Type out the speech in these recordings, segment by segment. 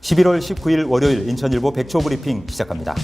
11월 19일 월요일 인천일보 백초 브리핑 시작합니다.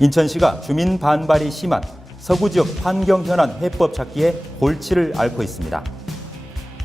인천시가 주민 반발이 심한 서구 지역 환경 현안 해법 찾기에 골치를 앓고 있습니다.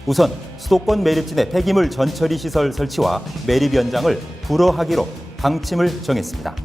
우선 수도권 매립진의 폐기물 전처리 시설 설치와 매립 연장을 불허하기로 방침을 정했습니다.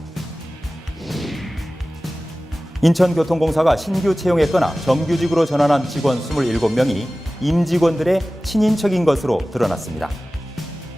인천교통공사가 신규 채용했거나 정규직으로 전환한 직원 27명이 임직원들의 친인척인 것으로 드러났습니다.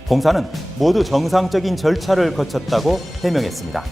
공사는 모두 정상적인 절차를 거쳤다고 해명했습니다.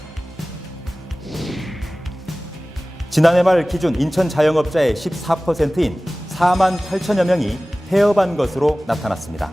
지난해 말 기준 인천 자영업자의 14%인 4만 8천여 명이 폐업한 것으로 나타났습니다.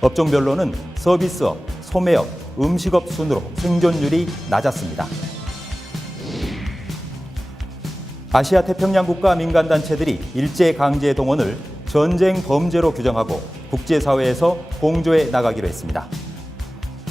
업종별로는 서비스업, 소매업, 음식업 순으로 생존율이 낮았습니다. 아시아 태평양 국가 민간단체들이 일제 강제 동원을 전쟁 범죄로 규정하고 국제사회에서 공조해 나가기로 했습니다.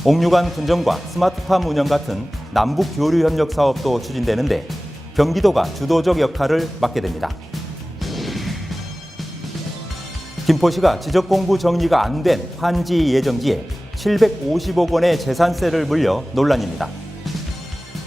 옥류관 분정과 스마트팜 운영 같은 남북 교류 협력 사업도 추진되는데 경기도가 주도적 역할을 맡게 됩니다. 김포시가 지적 공부 정리가 안 된 환지 예정지에 750억 원의 재산세를 물려 논란입니다.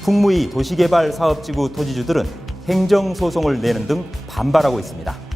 풍무이 도시개발 사업지구 토지주들은 행정소송을 내는 등 반발하고 있습니다.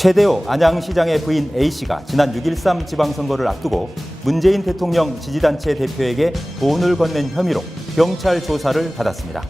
최대호 안양시장의 부인 A씨가 지난 6.13 지방선거를 앞두고 문재인 대통령 지지단체 대표에게 돈을 건넨 혐의로 경찰 조사를 받았습니다.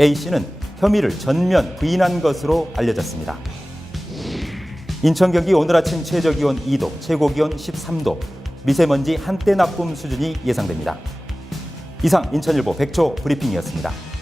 A씨는 혐의를 전면 부인한 것으로 알려졌습니다. 인천 경기 오늘 아침 최저 기온 2도, 최고 기온 13도, 미세먼지 한때 나쁨 수준이 예상됩니다. 이상 인천일보 백초 브리핑이었습니다.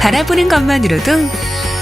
바라보는 것만으로도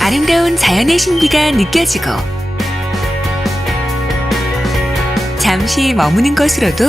아름다운 자연의 신비가 느껴지고 잠시 머무는 것으로도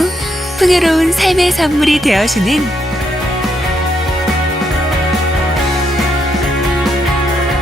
풍요로운 삶의 선물이 되어주는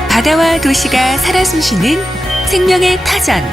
바다와 도시가 살아 숨쉬는 생명의 터전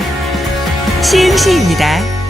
시흥시입니다.